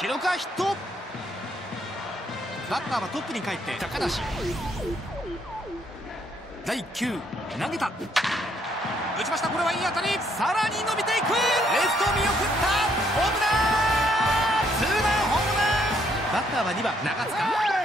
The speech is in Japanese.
記録はヒット。バッターはトップに帰って高梨。第1投げた。打ちました。これはいい当たり。さらに伸びていく。レフト見送った。ホームラン。ツーランホームラン。バッターは2番長塚。